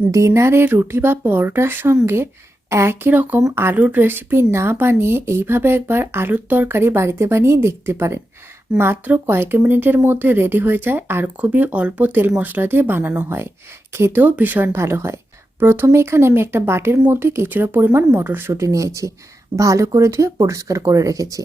ডিনারে রুটি বা পরোটার সঙ্গে একই রকম আলুর রেসিপি না বানিয়ে এইভাবে একবার আলুর তরকারি বাড়িতে বানিয়ে দেখতে পারেন। মাত্র কয়েক মিনিটের মধ্যে রেডি হয়ে যায় আর খুবই অল্প তেল মশলা দিয়ে বানানো হয়। খেতেও ভীষণ ভালো হয়। প্রথমে এখানে আমি একটা বাটির মধ্যে কিছুটা পরিমাণ মটরশুঁটি নিয়েছি। ভালো করে ধুয়ে পরিষ্কার করে রেখেছি।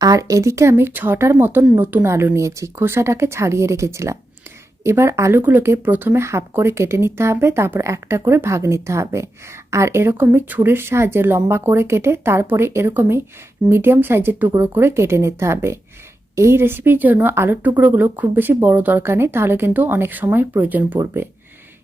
আর এদিকে আমি ছটার মতন নতুন আলু নিয়েছি। খোসাটাকে ছাড়িয়ে রেখেছিলাম। এবার আলুগুলোকে প্রথমে হাফ করে কেটে নিতে হবে, তারপর একটা করে ভাগ নিতে হবে। আর এরকমই ছুরির সাহায্যে লম্বা করে কেটে, তারপরে এরকমই মিডিয়াম সাইজের টুকরো করে কেটে নিতে হবে। এই রেসিপির জন্য আলুর টুকরোগুলো খুব বেশি বড় দরকার নেই, তাহলে কিন্তু অনেক সময় প্রয়োজন পড়বে।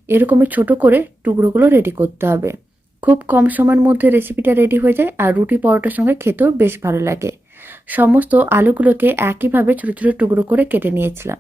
এরকমই ছোট করে টুকরোগুলো রেডি করতে হবে। খুব কম সময়ের মধ্যে রেসিপিটা রেডি হয়ে যায়, আর রুটি পরোটার সঙ্গে খেতেও বেশ ভালো লাগে। সমস্ত আলুগুলোকে একইভাবে ছোটো ছোটো টুকরো করে কেটে নিয়েছিলাম।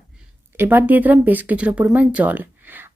এবার দিয়ে দিলাম বেশ কিছুটা পরিমাণ জল।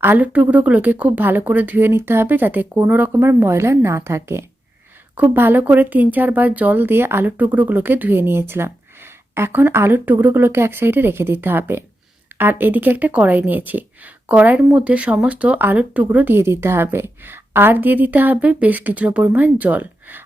আলুর টুকরোগুলোকে খুব ভালো করে ধুয়ে নিতে হবে যাতে কোনো রকমের ময়লা না থাকে। খুব ভালো করে তিন চারবার জল দিয়ে আলুর টুকরোগুলোকে ধুয়ে নিয়েছিলাম। এখন আলুর টুকরোগুলোকে এক সাইডে রেখে দিতে হবে। আর এদিকে একটা কড়াই নিয়েছি। কড়াইয়ের মধ্যে সমস্ত আলুর টুকরো দিয়ে দিতে হবে। আর দিয়ে দিতে হবে বেশ কিছুটা পরিমাণ জল।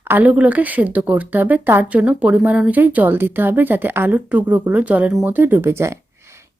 আলুগুলোকে সেদ্ধ করতে হবে। তার জন্য পরিমাণ অনুযায়ী জল দিতে হবে যাতে আলুর টুকরোগুলো জলের মধ্যে ডুবে যায়।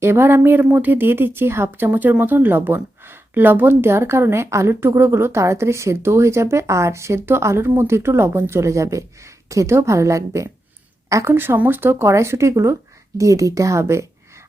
এবার আমি এর মধ্যে দিয়ে দিচ্ছি হাফ চামচের মতন লবণ। লবণ দেওয়ার কারণে আলুর টুকরোগুলো তাড়াতাড়ি সেদ্ধও হয়ে যাবে আর সেদ্ধ আলুর মধ্যে একটু লবণ চলে যাবে। খেতেও ভালো লাগবে। এখন সমস্ত কড়াইশুটিগুলো দিয়ে দিতে হবে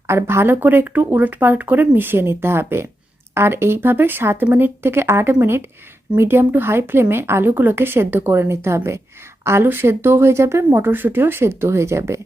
আর ভালো করে একটু উলট পালট করে মিশিয়ে নিতে হবে। আর এইভাবে সাত মিনিট থেকে আট মিনিট মিডিয়াম টু হাই ফ্লেমে আলুগুলোকে সেদ্ধ করে নিতে হবে। আলু সেদ্ধও হয়ে যাবে, মটরশুঁটিও সেদ্ধ হয়ে যাবে।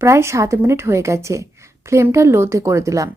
প্রায় সাত মিনিট হয়ে গেছে। ফ্লেমটা লোতে করে দিলাম।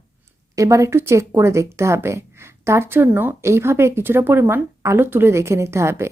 এবার একটু চেক করে দেখতে হবে। তার জন্য এইভাবে কিছুটা পরিমাণ আলু তুলে দেখে নিতে হবে।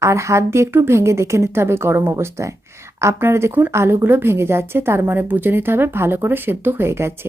আর হাত দিয়ে একটু ভেঙে দেখে নিতে হবে গরম অবস্থায়। আপনারা দেখুন, আলুগুলো ভেঙে যাচ্ছে, তার মানে বুঝে নিতে হবে ভালো করে সেদ্ধ হয়ে গেছে।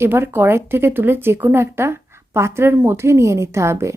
এবার কড়াইয়ের থেকে তুলে যে কোনো একটা পাত্রের মধ্যে নিয়ে নিতে হবে।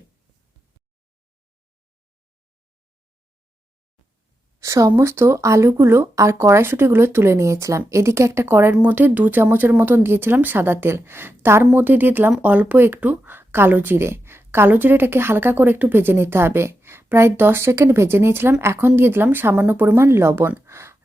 সমস্ত আলুগুলো আর কড়াইশুটিগুলো তুলে নিয়েছিলাম। এদিকে একটা কড়াইয়ের মধ্যে দু চামচের মতন দিয়েছিলাম সাদা তেল। তার মধ্যে দিয়ে দিলাম অল্প একটু কালো জিরে। কালো জিরেটাকে হালকা করে একটু ভেজে নিতে হবে। প্রায় দশ সেকেন্ড ভেজে নিয়েছিলাম। এখন দিয়ে দিলাম সামান্য পরিমাণ লবণ।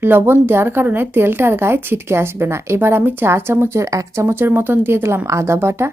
লবণ দেওয়ার কারণে তেলটা আর গায়ে ছিটকে আসবে না। এবার আমি চা চামচের এক চামচের মতন দিয়ে দিলাম আদা বাটা,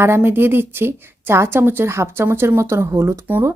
আর আমি দিয়ে দিচ্ছি চা চামচের হাফ চামচের মতন হলুদ গুঁড়ো,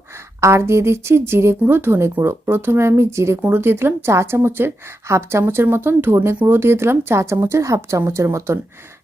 আর দিয়ে দিচ্ছি জিরে গুঁড়ো, ধনে গুঁড়ো। প্রথমে আমি জিরে গুঁড়ো দিয়ে দিলাম চা চামচের হাফ চামচের মতন, ধনে গুঁড়ো দিয়ে দিলাম চা চামচের হাফ চামচের মতন।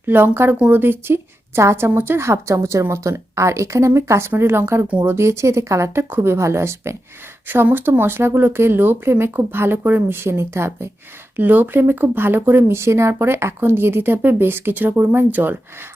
লঙ্কার গুঁড়ো দিচ্ছি চা চামচের, হাফ চামচের মতন। আর এখানে আমি কাশ্মীরি লঙ্কার গুঁড়ো দিয়েছি, এতে কালারটা খুবই ভালো আসবে। সমস্ত মশলাগুলোকে লো ফ্লেমে খুব ভালো করে মিশিয়ে নিতে হবে। লো ফ্লেমে খুব ভালো করে মিশিয়ে নেওয়ার পরে এখন দিয়ে দিতে হবে বেশ কিছুটা পরিমাণ জল।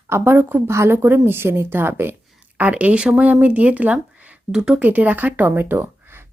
আবারও খুব ভালো করে মিশিয়ে নিতে হবে। আর এই সময় আমি দিয়ে দিলাম দুটো কেটে রাখা টমেটো।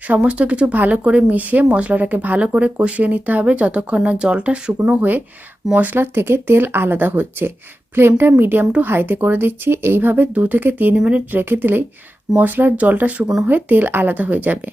সমস্ত কিছু ভালো করে মিশিয়ে মশলাটাকে ভালো করে কষিয়ে নিতে হবে যতক্ষণ না জলটা শুকনো হয়ে মশলার থেকে তেল আলাদা হচ্ছে। ফ্লেমটা মিডিয়াম টু হাইতে করে দিচ্ছি। এইভাবে দু থেকে তিন মিনিট রেখে দিলেই মশলার জলটা শুকনো হয়ে তেল আলাদা হয়ে যাবে।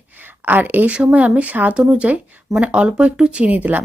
আর এই সময় আমি স্বাদ অনুযায়ী মানে অল্প একটু চিনি দিলাম।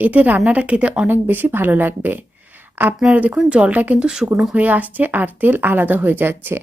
এতে রান্নাটা খেতে অনেক বেশি ভালো লাগবে। আপনারা দেখুন জলটা কিন্তু শুকনো হয়ে আসছে আর তেল আলাদা হয়ে যাচ্ছে।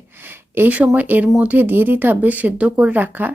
এই সময় এর মধ্যে দিয়ে দিতে হবে সেদ্ধ করে রাখা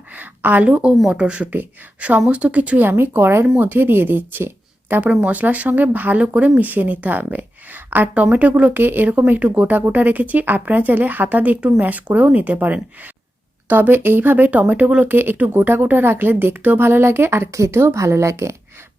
আলু ও মটরশুঁটি। সমস্ত কিছুই আমি কড়াইয়ের মধ্যে দিয়ে দিচ্ছি। তারপরে মশলার সঙ্গে ভালো করে মিশিয়ে নিতে হবে। আর টমেটোগুলোকে এরকম একটু গোটা গোটা রেখেছি, আপনারা চাইলে হাতা দিয়ে একটু ম্যাশ করেও নিতে পারেন। তবে এইভাবে টমেটোগুলোকে একটু গোটা গোটা রাখলে দেখতেও ভালো লাগে আর খেতেও ভালো লাগে।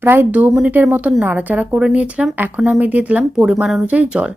প্রায় দু মিনিটের মতন নাড়াচাড়া করে নিয়েছিলাম। এখন আমি দিয়ে দিলাম পরিমাণ অনুযায়ী জল।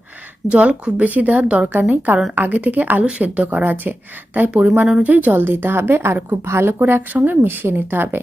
জল খুব বেশি দেওয়ার দরকার নেই, কারণ আগে থেকে আলু সেদ্ধ করা আছে। তাই পরিমাণ অনুযায়ী জল দিতে হবে আর খুব ভালো করে একসঙ্গে মিশিয়ে নিতে হবে।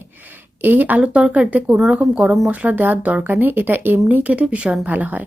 এই আলুর তরকারিতে কোনো রকম গরম মশলা দেওয়ার দরকার নেই, এটা এমনিই খেতে ভীষণ ভালো হয়।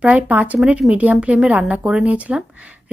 প্রায় পাঁচ মিনিট মিডিয়াম ফ্লেমে রান্না করে নিয়েছিলাম।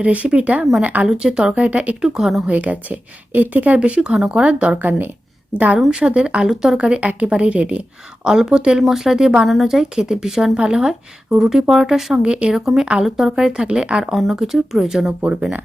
রেসিপিটা মানে আলুর যে তরকারিটা, একটু ঘন হয়ে গেছে। এর থেকে আর বেশি ঘন করার দরকার নেই। দারুণ স্বাদের আলুর তরকারি একেবারেই রেডি অল্প তেল মশলা দিয়ে বানানো যায়, খেতে ভীষণ ভালো হয়। রুটি পরোটার সঙ্গে এরকমই আলুর তরকারি থাকলে আর অন্য কিছুর প্রয়োজনও পড়বে না।